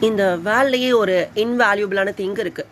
இந்த வேலையே ஒரு இன்வேல்யூபிளான திங் இருக்கு.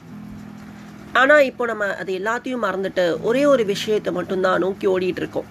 ஆனால் இப்போ நம்ம அது எல்லாத்தையும் மறந்துட்டு ஒரே ஒரு விஷயத்தை மட்டும்தான் நோக்கி ஓடிட்டு இருக்கோம்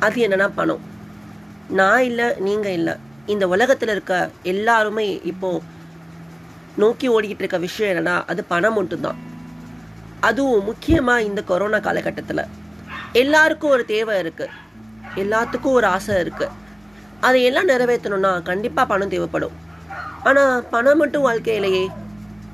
அது என்னன்னா பணம். நான் இல்லை நீங்கள் இல்லை. இந்த உலகத்தில் இருக்க எல்லாருமே இப்போ நோக்கி ஓடிக்கிட்டு இருக்க விஷயம் என்னன்னா அது பணம் மட்டும்தான். அதுவும் முக்கியமாக இந்த கொரோனா காலகட்டத்தில். எல்லாருக்கும் ஒரு தேவை இருக்கு. எல்லாத்துக்கும் ஒரு ஆசை இருக்கு. அதை எல்லாம் நிறைவேற்றணும்னா கண்டிப்பாக பணம் தேவைப்படும். ஆனால் பணம் மட்டும் வாழ்க்கையிலேயே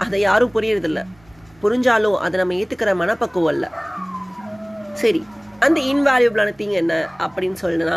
அதை யாரும் புரியறதில்ல. புரிஞ்சாலும் அதை நம்ம ஏற்றுக்கிற மனப்பக்குவம் இல்லை சரி அந்த இன்வேல்யூபிளான திங் என்ன அப்படின்னு சொல்லுனா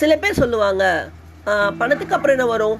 சில பேர் சொல்லுவாங்க பணத்துக்கு அப்புறம் என்ன வரும்?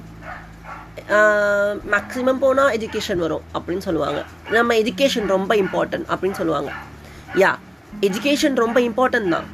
மேக்ஸிமம் போனால் எஜுகேஷன் வரும் அப்படின்னு சொல்லுவாங்க. நம்ம எஜுகேஷன் ரொம்ப இம்பார்ட்டன்ட் அப்படின்னு சொல்லுவாங்க. யா எஜுகேஷன் ரொம்ப இம்பார்ட்டன்ட் தான்.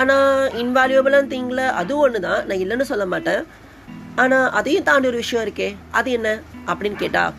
ஆனால் இன்வேல்யூபிளான திங்கில் அதுவும் ஒன்று தான் நான் இல்லைன்னு சொல்ல மாட்டேன். ஆனால் அதையும் தாண்டி ஒரு விஷயம் இருக்கே. அது என்ன? அப்படின்னு கேட்டால்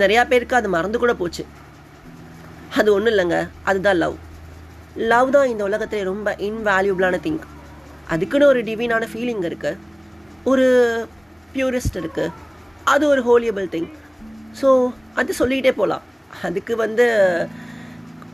நிறையா பேருக்கு அது மறந்து கூட போச்சு. அது ஒன்றும் இல்லைங்க. அதுதான் லவ் லவ் தான் இந்த உலகத்தில் ரொம்ப இன்வேல்யூபிளான திங் அதுக்குன்னு ஒரு டிவினான ஃபீலிங் இருக்குது ஒரு பியூரிஸ்ட் இருக்குது அது ஒரு ஹோலியபிள் திங் ஸோ அது சொல்லிக்கிட்டே போகலாம் அதுக்கு வந்து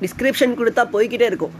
டிஸ்கிரிப்ஷன் கொடுத்தா போய்கிட்டே இருக்கும்.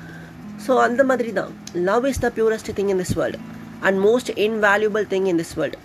ஸோ அந்த மாதிரி தான் love is the purest thing in this world and most invaluable thing in this world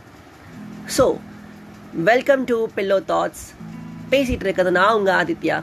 so welcome to pillow thoughts பேசிகிட்டு இருக்கிறது நான் உங்கள் ஆதித்யா.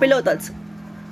பில்லோ தாட்ஸ்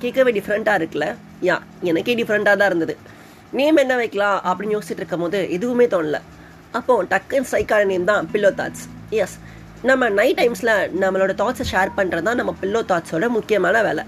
கேட்கவே டிஃப்ரெண்ட்டாக இருக்குல்ல? யா எனக்கே டிஃப்ரெண்ட்டாக தான் இருந்தது. நேம் என்ன வைக்கலாம் அப்படின்னு யோசிச்சுட்டு இருக்கும் போது எதுவுமே தோணல. அப்போ டக்குன்னு ஸ்ட்ரைக்கான நேம் தான் பில்லோ தாட்ஸ் எஸ் நம்ம நைட் டைம்ஸில் நம்மளோட தாட்ஸை ஷேர் பண்ணுறது தான் நம்ம பில்லோ தாட்ஸோட முக்கியமான வேலை.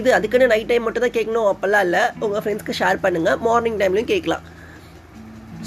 இது அதுக்குன்னு நைட் டைம் மட்டும் தான் கேட்கணும் அப்போல்லாம் இல்லை. உங்கள் ஃப்ரெண்ட்ஸ்க்கு ஷேர் பண்ணுங்கள் மார்னிங் டைம்லையும் கேட்கலாம்.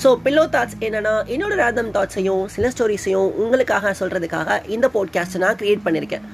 ஸோ பில்லோ தாட்ஸ் என்னன்னா என்னோட ரேதம் தாட்ஸையும் சில ஸ்டோரிஸையும் உங்களுக்காக சொல்கிறதுக்காக இந்த போட்காஸ்ட்டை நான் க்ரியேட் பண்ணியிருக்கேன்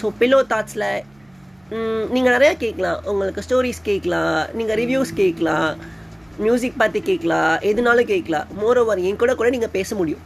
ஸோ பில்லோ தாட்ஸில் நீங்கள் நிறையா கேட்கலாம். உங்களுக்கு ஸ்டோரிஸ் கேட்கலாம் நீங்கள் ரிவ்யூஸ் கேட்கலாம் மியூசிக் பற்றி கேட்கலாம் எதுனாலும் கேட்கலாம். மோர் ஓவர் என் கூட கூட நீங்கள் பேச முடியும்.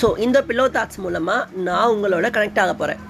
ஸோ இந்த பில்லோ தாட்ஸ் மூலமாக நான் உங்களோட கனெக்ட் ஆக போகிறேன்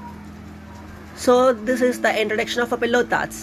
so this is the introduction of a pillow thoughts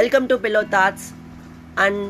welcome to pillow thoughts and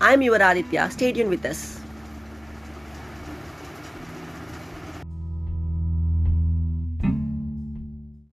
I'm your Aditya. Stay tuned with us.